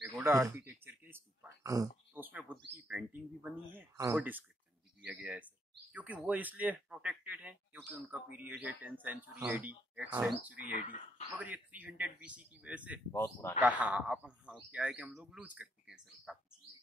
पेगोडा आर्किटेक्चर के स्तूपा है। तो उसमें बुद्ध की पेंटिंग भी बनी है और डिस्क्रिप्शन भी दिया गया है सर। क्योंकि वो इसलिए प्रोटेक्टेड है क्योंकि उनका पीरियड है tenth century AD eight century AD मगर ये 300 बीसी की वजह से बहुत पुराना कहा आप हाँ, क्या है कि हम लोग लूज कर चुके हैं सर काफ़ी चीज़ें।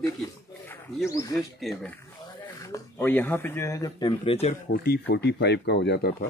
देखिए ये बुद्धिस्ट केव है। और यहाँ पे जो है जब टेम्परेचर 40 45 का हो जाता था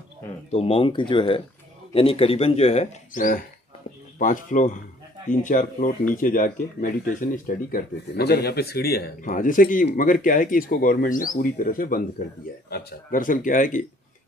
तो मॉन्क जो है यानी करीबन जो है पाँच फ्लोर तीन चार फ्लोर नीचे जाके मेडिटेशन स्टडी करते थे। अच्छा मगर यहाँ पे सीढ़ी है। हाँ जैसे कि मगर क्या है कि इसको गवर्नमेंट ने पूरी तरह से बंद कर दिया है। अच्छा। दरअसल क्या है कि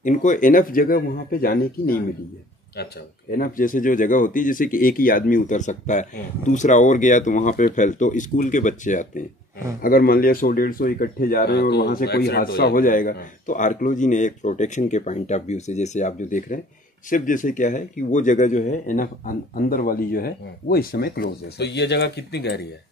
इनको इनफ जगह वहाँ पे जाने की नहीं मिली है। अच्छा इनफ जैसे जो जगह होती है जैसे कि एक ही आदमी उतर सकता है दूसरा और गया तो वहाँ पे फैल तो स्कूल के बच्चे आते हैं। अगर मान लिया सौ डेढ़ सौ इकट्ठे जा रहे हैं और तो वहाँ से कोई हादसा हो जाएगा तो आर्कोलॉजी ने एक प्रोटेक्शन के पॉइंट ऑफ़ व्यू से जैसे आप जो देख रहे हैं सिर्फ़ जैसे क्या है कि वो जगह जो है इनफ अंदर वाली जो है वो इस समय क्लोज है तो ये जगह कितनी गहरी है?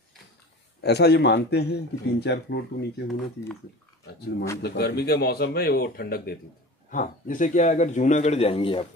ऐसा ये मानते हैं कि तीन चार फ्लोर तो नीचे होना चाहिए सर। अनुमान तो गर्मी के मौसम में वो ठंडक देती थी। हाँ जैसे क्या है, अगर जूनागढ़ जाएँगे आप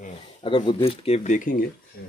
अगर बुद्धिस्ट केव देखेंगे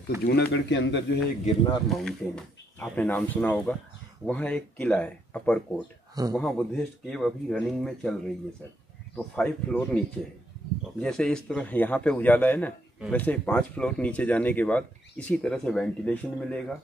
तो जूनागढ़ के अंदर जो है एक गिरनार माउंटेन है। आपने नाम सुना होगा। वहाँ एक किला है अपर कोट। वहाँ बुद्धिस्ट केव अभी रनिंग में चल रही है सर। तो फाइव फ्लोर नीचे है। जैसे इस तरह यहाँ पे उजाला है ना वैसे पाँच फ्लोर नीचे जाने के बाद इसी तरह से वेंटिलेशन मिलेगा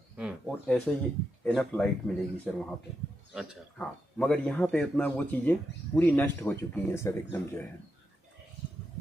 और ऐसे ही इनफ लाइट मिलेगी सर वहाँ पे। अच्छा। हाँ मगर यहाँ पे उतना वो चीज़ें पूरी नष्ट हो चुकी हैं सर एकदम जो है।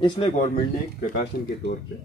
इसलिए गवर्नमेंट ने एक प्रिकॉशन के तौर पे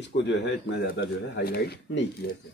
इसको जो है इतना ज़्यादा जो है हाईलाइट नहीं किया सर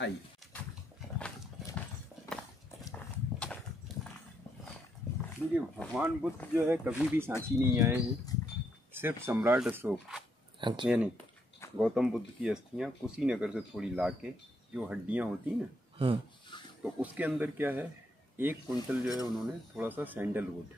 आइए। देखिए भगवान बुद्ध जो है कभी भी सांची नहीं आए हैं। सिर्फ़ सम्राट अशोक अच्छा यानी गौतम बुद्ध की अस्थियाँ कुशीनगर से थोड़ी ला के जो हड्डियाँ होती ना हम्म तो उसके अंदर क्या है? एक कुंटल जो है उन्होंने थोड़ा सा सैंडलवुड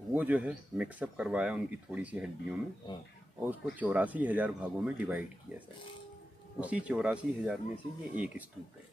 वो जो है मिक्सअप करवाया उनकी थोड़ी सी हड्डियों में और उसको चौरासी हज़ार भागों में डिवाइड किया सर। उसी चौरासी हज़ार में से ये एक स्तूप है।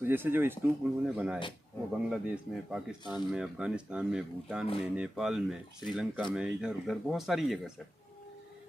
तो जैसे जो स्तूप उन्होंने बनाए वो बांग्लादेश में पाकिस्तान में अफ़गानिस्तान में भूटान में नेपाल में श्रीलंका में इधर उधर बहुत सारी जगह सर।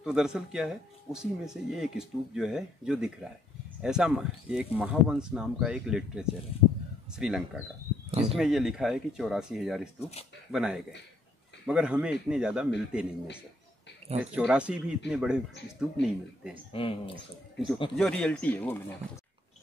तो दरअसल क्या है उसी में से ये एक स्तूप जो है जो दिख रहा है। ऐसा ये एक महावंश नाम का एक लिटरेचर है श्रीलंका का। जिसमें ये लिखा है कि चौरासी हज़ार स्तूप बनाए गए। मगर हमें इतने ज़्यादा मिलते नहीं है सर। चौरासी भी इतने बड़े स्तूप नहीं मिलते हैं। जो जो रियलिटी है वो मैंने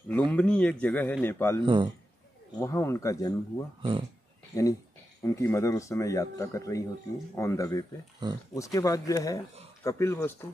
लुम्बनी एक जगह है नेपाल में। वहाँ उनका जन्म हुआ। यानी उनकी मदर उस समय यात्रा कर रही होती हैं ऑन द वे पे। उसके बाद जो है कपिल वस्तु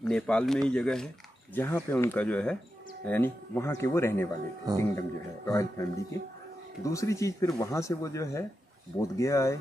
नेपाल में ही जगह है जहाँ पे उनका जो है यानी वहाँ के वो रहने वाले थे किंगडम जो है रॉयल फैमिली के। दूसरी चीज़ फिर वहाँ से वो जो है बोध गया आए।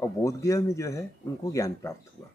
और बोध गया में जो है उनको ज्ञान प्राप्त हुआ।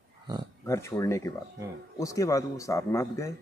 घर छोड़ने के बाद। उसके बाद वो सारनाथ गए।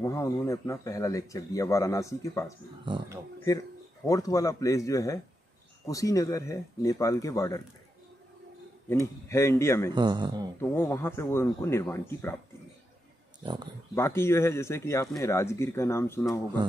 वहाँ उन्होंने अपना पहला लेक्चर दिया वाराणसी के पास में। फिर फोर्थ वाला प्लेस जो है कुशीनगर है नेपाल के बॉर्डर पे। यानी है इंडिया में। तो वो वहाँ पे वो उनको निर्माण की प्राप्ति हुई। बाकी जो है जैसे कि आपने राजगीर का नाम सुना होगा।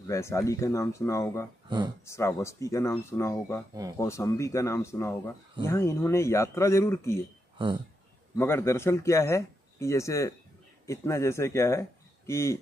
वैशाली का नाम सुना होगा श्रावस्ती का नाम सुना होगा कौसम्बी का नाम सुना होगा। यहाँ इन्होंने यात्रा ज़रूर की है। हाँ। मगर दरअसल क्या है कि जैसे इतना जैसे क्या है कि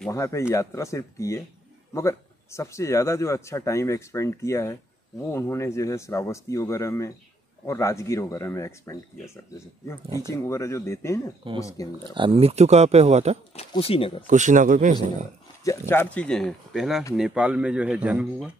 वहाँ पे यात्रा सिर्फ़ की है मगर सबसे ज़्यादा जो अच्छा टाइम एक्सपेंड किया है वो उन्होंने जो है श्रावस्ती वगैरह में और राजगीर वगैरह में एक्सपेंड किया सर जैसे। जो टीचिंग वगैरह जो देते हैं ना उसके अंदर। मृत्यु कहाँ पे हुआ था? कुशीनगर। कुशीनगर में चार चीज़ें हैं। पहला नेपाल में जो है जन्म हुआ।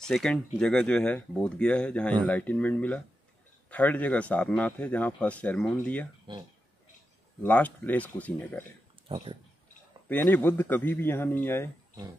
सेकंड जगह जो है बोध गया है जहाँ एनलाइटनमेंट मिला। थर्ड जगह सारनाथ है जहाँ फ़र्स्ट सेरेमोन दिया। लास्ट प्लेस कुशीनगर है। तो यानी बुद्ध कभी भी यहाँ नहीं आए।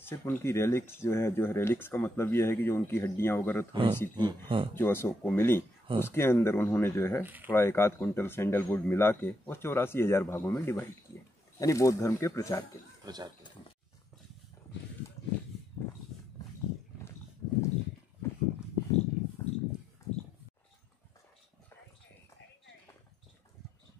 सिर्फ़ उनकी रेलिक्स जो है जो है रेलिक्स का मतलब यह है कि जो उनकी हड्डियाँ वगैरह थोड़ी सी थी जो अशोक को मिली उसके अंदर उन्होंने जो है थोड़ा एक आध कुंटल सैंडलवुड मिला के और चौरासी हज़ार भागों में डिवाइड किए। यानी बौद्ध धर्म के प्रचार के लिए। प्रचार के सर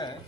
क्या है?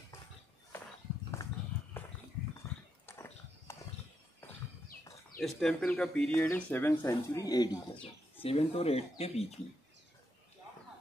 इस टेंपल का पीरियड है सेवन सेंचुरी एडी का सर। सेवेंथ और एट के बीच में।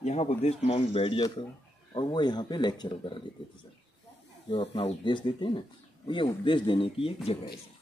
यहाँ बुद्धिस्ट मॉन्क बैठ जाता है और वो यहाँ पे लेक्चर वगैरह देते थे सर। जो अपना उपदेश देते हैं ना वो ये उपदेश देने की एक जगह है सर।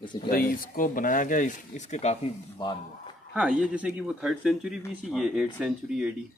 जैसे तो क्या है? इसको बनाया गया इस, इसके काफ़ी बाद में। हाँ ये जैसे कि वो थर्ड सेंचुरी बीसी ये एट सेंचुरी एडी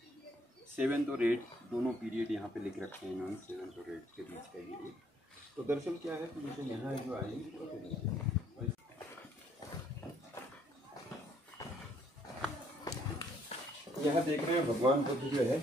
सेवेंथ और एट दोनों पीरियड यहाँ पे लिख रखे हैं इन्होंने सेवेंथ और एट के बीच का पीरियड तो दरअसल क्या है कि जैसे यहाँ जो आएँगे यहाँ देख रहे हैं भगवान बुद्ध जो है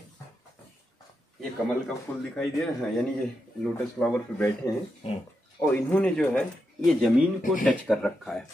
ये कमल का फूल दिखाई दे रहा है यानी ये लोटस फ्लावर पे बैठे हैं। और इन्होंने जो है ये ज़मीन को टच कर रखा है।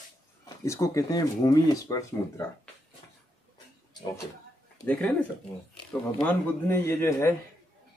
इसको कहते हैं भूमि स्पर्श मुद्रा। ओके। देख रहे हैं ना सर तो भगवान बुद्ध ने ये जो है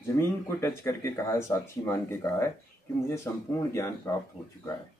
ज़मीन को टच करके कहा है साक्षी मान के कहा है कि मुझे संपूर्ण ज्ञान प्राप्त हो चुका है।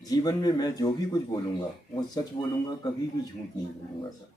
जीवन में मैं जो भी कुछ बोलूँगा वो सच बोलूँगा कभी भी झूठ नहीं बोलूँगा सर।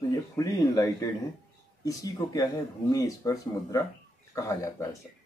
तो ये फुली इनलाइटेड है। इसी को क्या है? भूमि स्पर्श मुद्रा कहा जाता है सर।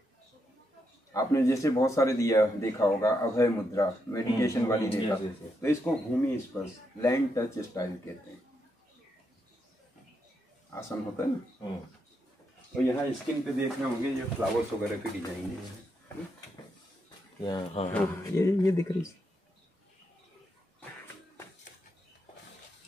आपने जैसे बहुत सारे दिया देखा होगा अभय मुद्रा मेडिटेशन वाली देखा। तो इसको भूमि स्पर्श लैंड टच स्टाइल कहते हैं। आसन होता है ना? तो यहाँ स्किन पे देख रहे होंगे ये फ्लावर्स वगैरह की डिज़ाइन है। यहाँ हाँ हाँ। ये ये दिख रही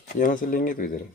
यहाँ से लेंगे तो इधर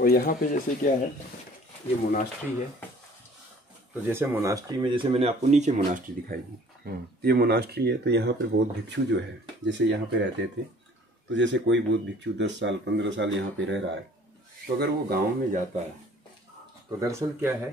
और यहाँ पे जैसे क्या है ये मोनास्ट्री है। तो जैसे मोनास्ट्री में जैसे मैंने आपको नीचे मोनास्ट्री दिखाई थी तो ये मोनास्ट्री है तो यहाँ पर बौद्ध भिक्षु जो है जैसे यहाँ पे रहते थे तो जैसे कोई बौद्ध भिक्षु दस साल पंद्रह साल यहाँ पे रह रहा है तो अगर वो गाँव में जाता है तो दरअसल क्या है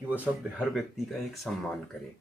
कि वो सब हर व्यक्ति का एक सम्मान करे।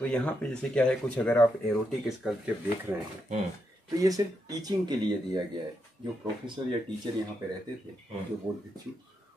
तो यहाँ पे जैसे क्या है कुछ अगर आप एरोटिक स्कल्पचर देख रहे हैं तो ये सिर्फ़ टीचिंग के लिए दिया गया है। जो प्रोफेसर या टीचर यहाँ पे रहते थे हम्म। जो बोध भिक्षु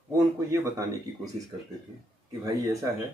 वो उनको ये बताने की कोशिश करते थे कि भाई ऐसा है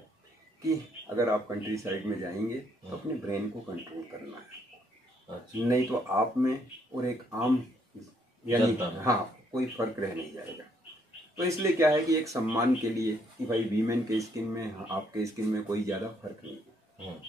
कि अगर आप कंट्री साइड में जाएँगे तो अपने ब्रेन को कंट्रोल करना है। नहीं तो आप में और एक आम यानी हाँ कोई फ़र्क रह नहीं जाएगा। तो इसलिए क्या है कि एक सम्मान के लिए कि भाई वीमेन के स्किन में हाँ, आपके स्किन में कोई ज़्यादा फ़र्क नहीं है। हम्म,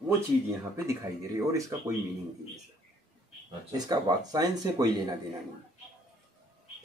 वो चीज़ यहाँ पे दिखाई दे रही है और इसका कोई मीनिंग नहीं है सर अच्छा। इसका बात साइंस से कोई लेना देना नहीं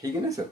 ठीक है ना सर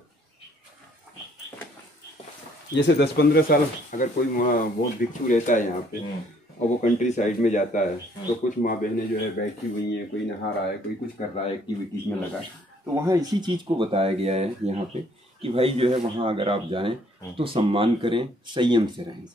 जैसे दस पंद्रह साल अगर कोई बहुत भिक्षु रहता है यहाँ पे हम्म, और वो कंट्री साइड में जाता है तो कुछ माँ बहनें जो है बैठी हुई हैं कोई नहा रहा है कोई कुछ कर रहा है एक्टिविटीज़ में लगा। तो वहाँ इसी चीज़ को बताया गया है यहाँ पे कि भाई जो है वहाँ अगर आप जाएँ तो सम्मान करें संयम से रहें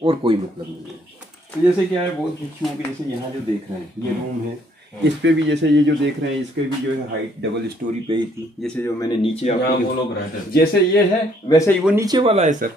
और कोई मतलब नहीं है। तो जैसे क्या है बहुत भिक्षुओं के जैसे यहाँ जो देख रहे हैं ये रूम है। इस पे भी जैसे ये जो देख रहे हैं इसके भी जो है हाइट डबल स्टोरी पे ही थी। जैसे जो मैंने नीचे आपको जैसे ये है वैसे ही वो नीचे वाला है सर।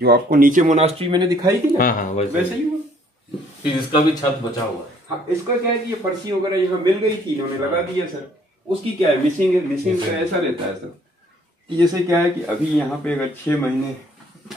जो आपको नीचे मोनास्ट्री मैंने दिखाई थी ना हाँ हाँ वैसे वैसे ही वो फिर इसका भी छत बचा हुआ है। हाँ इसका क्या है कि ये पर्ची वगैरह यहाँ मिल गई थी इन्होंने लगा दिया सर। उसकी क्या है मिसिंग है मिसिंग का ऐसा रहता है सर। कि जैसे क्या है कि अभी यहाँ पे अगर छह महीने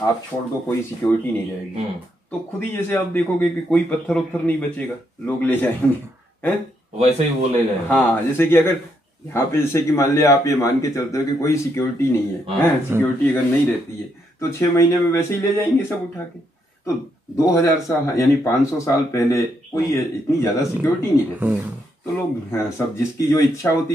आप छोड़ दो कोई सिक्योरिटी नहीं रहेगी हम्म, तो खुद ही जैसे आप देखोगे कि कोई पत्थर उत्थर नहीं बचेगा लोग ले जाएँगे हैं? वैसे ही वो ले जाए हाँ जैसे कि अगर यहाँ पे जैसे कि मान लिया आप ये मान के चलते हो कि कोई सिक्योरिटी नहीं है हाँ। सिक्योरिटी अगर नहीं रहती है तो छह महीने में वैसे ही ले जाएँगे सब उठा के तो 2000 साल यानी 500 साल पहले कोई इतनी ज़्यादा सिक्योरिटी नहीं रहती। तो लोग हाँ, सब जिसकी जो इच्छा होती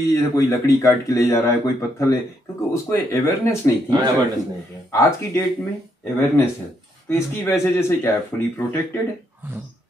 है जैसे कोई लकड़ी काट के ले जा रहा है कोई पत्थर ले क्योंकि उसको अवेयरनेस नहीं थी हाँ, awareness नहीं थी। आज की डेट में अवेयरनेस है। तो इसकी वजह से जैसे क्या है फुली प्रोटेक्टेड है।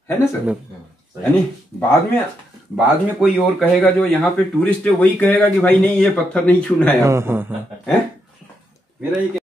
है ना सर यानी बाद में बाद में कोई और कहेगा जो यहाँ पे टूरिस्ट है वही कहेगा कि भाई नहीं ये पत्थर नहीं छूना है आपको। हैं? मेरा ये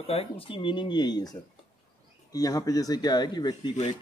बताया कि उसकी मीनिंग यही है सर कि यहाँ पे जैसे क्या है कि व्यक्ति को एक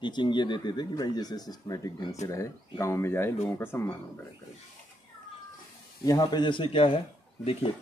टीचिंग ये देते थे कि भाई जैसे सिस्टमेटिक ढंग से रहे गाँव में जाए लोगों का सम्मान वगैरह करे। यहाँ पे जैसे क्या है देखिए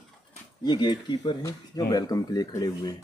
ये गेट कीपर है जो वेलकम के लिए खड़े हुए हैं।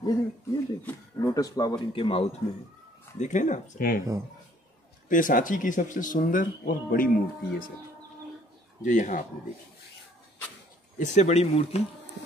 ये देखिए ये देखिए लोटस फ्लावर इनके माउथ में है। देख रहे हैं ना आप सर हम्म, तो सांची की सबसे सुंदर और बड़ी मूर्ति है सर जो यहाँ आपने देखी। इससे बड़ी मूर्ति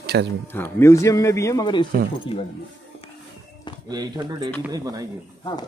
चर्च में हाँ म्यूज़ियम में भी है मगर इससे छोटी वाली है। एट हंड्रेड एडी में ही बनाई गई हाँ। है।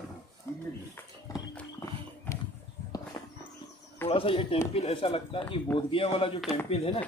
थोड़ा सा ये टेंपल ऐसा लगता है कि बोधगया वाला जो टेंपल है ना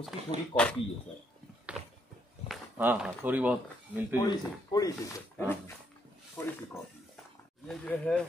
उसकी थोड़ी कॉपी है सर। हाँ हाँ थोड़ी बहुत मिलती थोड़ी सी थोड़ी सी सर। है थोड़ी सी कॉपी ये जो है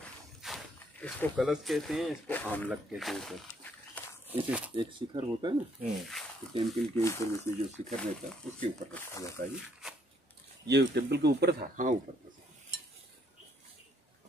इसको कलश कहते हैं इसको आमलक कहते हैं सर। जैसे एक शिखर होता है ना हम्म, तो टेंपल के ऊपर जैसे जो शिखर रहता है उसके ऊपर रखा जाता है। ये टेंपल के ऊपर था? हाँ ऊपर था।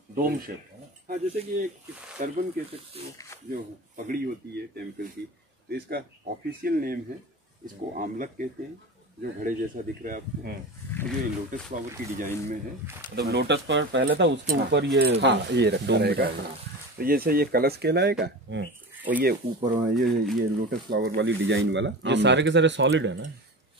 डोम शेप है ना? हाँ जैसे कि एक टर्बन कह सकते हो जो पगड़ी होती है टेंपल की तो इसका ऑफिशियल नेम है इसको आमलक कहते हैं जो घड़े जैसा दिख रहा है आपको। हम्म, ये लोटस फ्लावर की डिज़ाइन में है। मतलब तो लोटस पर पहले था उसके ऊपर हाँ, ये हाँ ये रखा रहेगा। हाँ। तो जैसे ये कलश कहलाएगा? हम्म, और ये ऊपर ये ये लोटस फ्लावर वाली डिज़ाइन वाला ये सारे के सारे सॉलिड है ना?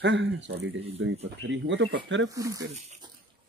हाँ हाँ सॉलिड है एकदम ही पत्थर ही। वो तो पत्थर है पूरी तरह।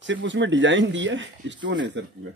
सिर्फ़ उसमें डिज़ाइन दिया है स्टोन है सर पूरा।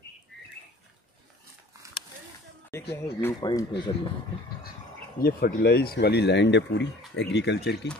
ये क्या है? व्यू पॉइंट है सर यहाँ पे। ये फर्टिलाइज वाली लैंड है पूरी एग्रीकल्चर की।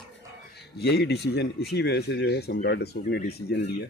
यही डिसीज़न इसी वजह से जो है सम्राट अशोक ने डिसीज़न लिया।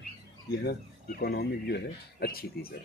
यहाँ इकोनॉमिक जो है अच्छी थी सर।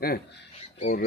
हैं। और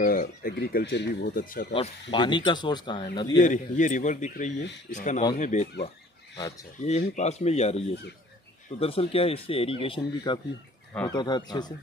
एग्रीकल्चर भी बहुत अच्छा था। और पानी का सोर्स कहाँ है? नदी ये है? ये रिवर दिख रही है। इसका नाम है बेतवा। अच्छा। ये यहीं पास में ही आ रही है सर तो दरअसल क्या है इससे इरीगेशन भी काफ़ी हाँ, होता था अच्छे से।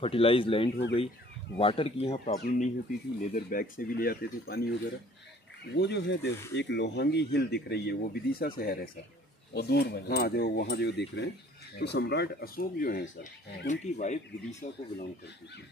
फर्टिलाइज लैंड हो गई। वाटर की यहाँ प्रॉब्लम नहीं होती थी। लेदर बैग से भी ले आते थे पानी वगैरह। वो जो है एक लोहांगी हिल दिख रही है। वो विदिशा शहर है सर वो दूर में हाँ। जो वहाँ जो देख रहे हैं। तो सम्राट अशोक जो है सर उनकी वाइफ विदिशा को बिलोंग करती थी।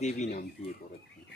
देवी नाम की एक औरत थी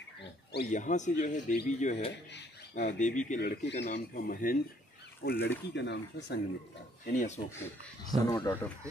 और यहाँ से जो है देवी जो है देवी के लड़के का नाम था महेंद्र और लड़की का नाम था संगमित्रा यानी अशोक के। सन और डॉटर थे।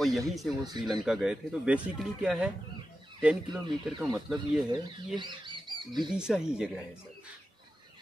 और यहीं से वो श्रीलंका गए थे। तो बेसिकली क्या है टेन किलोमीटर का मतलब ये है कि ये विदिशा ही जगह है सर।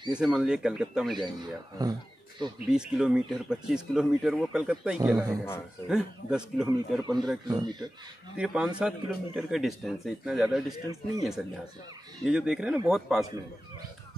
जैसे मान लिया कलकत्ता में जाएँगे आप। तो 20 किलोमीटर 25 किलोमीटर वो कलकत्ता ही कहलाएगा। हैं? 10 किलोमीटर 15 किलोमीटर। तो ये पाँच सात किलोमीटर का डिस्टेंस है इतना ज़्यादा डिस्टेंस नहीं है सर यहाँ से। ये जो देख रहे हैं ना बहुत पास में है।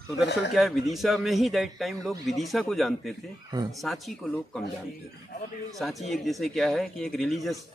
तो दरअसल क्या है विदिशा में ही दैट टाइम लोग विदिशा को जानते थे सांची को लोग कम जानते थे। सांची एक जैसे क्या है कि एक रिलीजियस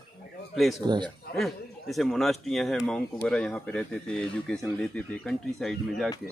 प्लेस हो गया हैं? जैसे मोनास्ट्रियाँ हैं मॉन्क वगैरह यहाँ पे रहते थे एजुकेशन लेते थे कंट्री साइड में जाके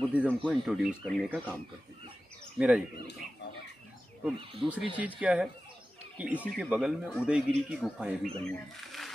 बुद्धिज़्म को इंट्रोड्यूस करने का काम करते थे। मेरा ये कहने का तो दूसरी चीज़ क्या है कि इसी के बगल में उदयगिरी की गुफाएँ भी बनी हैं।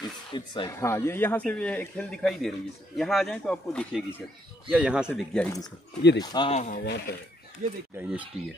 इस इस साइड हाँ ये यहाँ से भी एक हिल दिखाई दे रही है सर यहाँ आ जाए तो आपको दिखेगी सर या यहाँ से दिख जाएगी सर ये देखिए। हाँ हाँ हाँ वहाँ पे ये देख। डायनेस्टी है।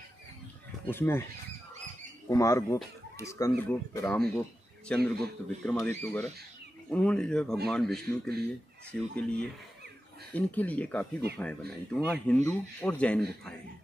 उसमें कुमार गुप्त स्कंद गुप्त रामगुप्त चंद्रगुप्त विक्रमादित्य वगैरह उन्होंने जो है भगवान विष्णु के लिए शिव के लिए इनके लिए काफ़ी गुफाएँ बनाई। तो वहाँ हिंदू और जैन गुफाएँ हैं।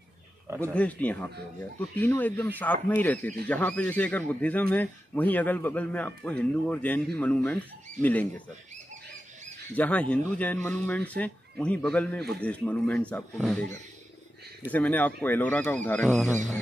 बुद्धिस्ट यहाँ पे हो गया। तो तीनों एकदम साथ में ही रहते थे। जहाँ पे जैसे अगर बुद्धिज़्म है वहीं अगल बगल में आपको हिंदू और जैन भी मोनूमेंट्स मिलेंगे सर। जहाँ हिंदू जैन मोनूमेंट्स हैं वहीं बगल में बुद्धिस्ट मोनूमेंट्स आपको मिलेगा। जैसे मैंने आपको एलोरा का उदाहरण दिया था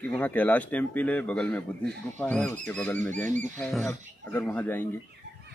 कि वहाँ कैलाश टेंपल है बगल में बुद्धिस्ट गुफा है उसके बगल में जैन गुफा है आप अगर वहाँ जाएँगे।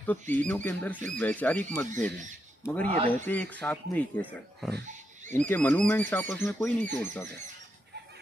तो तीनों के अंदर सिर्फ़ वैचारिक मतभेद हैं मगर ये रहते एक साथ में ही थे सर। इनके मोनूमेंट्स आपस में कोई नहीं तोड़ता था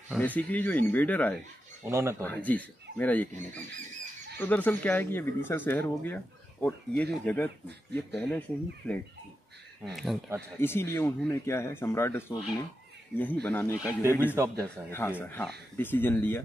बेसिकली जो इन्वेडर आए। उन्होंने तो जी सर मेरा ये कहने का मतलब तो दरअसल क्या है कि ये विदिशा शहर हो गया और ये जो जगह थी ये पहले से ही फ्लैट थी। अच्छा इसीलिए उन्होंने क्या है सम्राट अशोक ने यहीं बनाने का जो है टेबल टॉप जैसा है हाँ सर हाँ डिसीज़न लिया।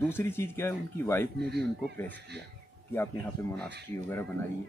दूसरी चीज़ क्या है उनकी वाइफ ने भी उनको प्रेस किया कि आप यहाँ पे मोनास्ट्री वगैरह बनाइए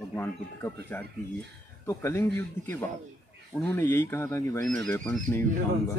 भगवान बुद्ध का प्रचार कीजिए। तो कलिंग युद्ध के बाद उन्होंने यही कहा था कि भाई मैं वेपन्स नहीं उठाऊँगा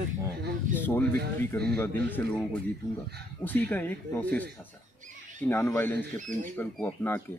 सोल विक्ट्री करूँगा दिल से लोगों को जीतूँगा। उसी का एक प्रोसेस था सर कि नॉन वायलेंस के प्रिंसिपल को अपना के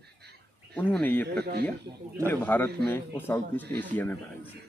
उन्होंने ये प्रक्रिया पूरे भारत में और साउथ ईस्ट एशिया में बढ़ाई थी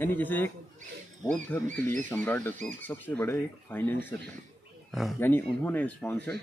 यानी जैसे एक बौद्ध धर्म के लिए सम्राट अशोक सबसे बड़े एक फाइनेंशियर बने। यानी उन्होंने स्पॉन्सर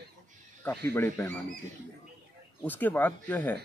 काफ़ी बड़े पैमाने पे किया। उसके बाद जो है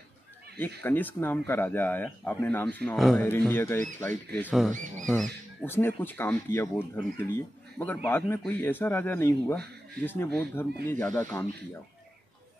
एक कनिष्क नाम का राजा आया। आपने नाम सुना होगा एयर इंडिया का एक फ़्लाइट क्रैश हुआ। उसने कुछ काम किया बौद्ध धर्म के लिए मगर बाद में कोई ऐसा राजा नहीं हुआ जिसने बौद्ध धर्म के लिए ज़्यादा काम किया हो।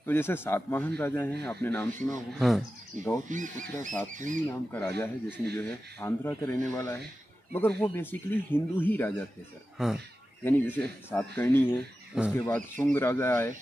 तो जैसे सातवाहन राजा हैं आपने नाम सुना होगा। गौतमी पुत्र सातवाहनी नाम का राजा है जिसमें जो है आंध्रा का रहने वाला है। मगर वो बेसिकली हिंदू ही राजा थे सर यानी जैसे सातकर्णी है। उसके बाद सुंग राजा आए।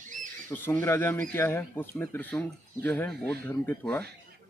तो सुंग राजा में क्या है? पुष्मित्र सुंग जो है बौद्ध धर्म के थोड़ा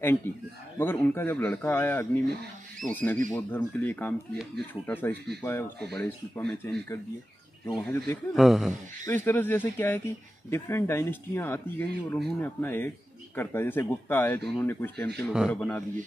एंटी। मगर उनका जब लड़का आया अग्नि में तो उसने भी बौद्ध धर्म के लिए काम किया। जो छोटा सा स्तूपा है उसको बड़े स्तूपा में चेंज कर दिया। जो वहाँ जो देख रहे हैं तो इस तरह से जैसे क्या है कि डिफरेंट डायनेस्टियाँ आती गई और उन्होंने अपना एड करता। है जैसे गुप्ता आए तो उन्होंने कुछ टेंपल वगैरह बना दिए।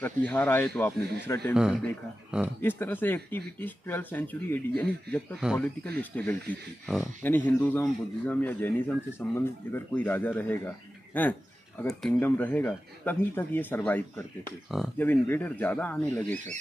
प्रतिहार आए तो आपने दूसरा टेंपल देखा। इस तरह से एक्टिविटीज़ ट्वेल्थ सेंचुरी एडी यानी जब तक पॉलिटिकल स्टेबिलिटी थी। यानी हिंदुज्म बुद्धिज्म या जैनिज्म से संबंधित अगर कोई राजा रहेगा हैं अगर किंगडम रहेगा तभी तक ये सरवाइव करते थे। जब इन्वेडर ज़्यादा आने लगे सर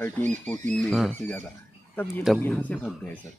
थर्टीन फोर्टीन में सबसे से ज़्यादा तब ये लोग यहाँ से भग गए सर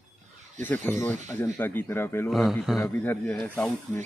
जैसे कुछ लोग अजंता की तरफ़ एलोरा की तरफ़ इधर जो है साउथ में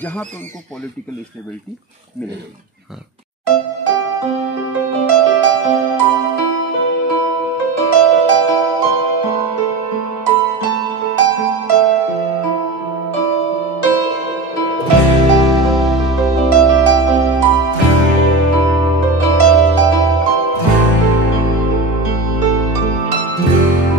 जहाँ पे उनको पॉलिटिकल स्टेबिलिटी मिलेगी।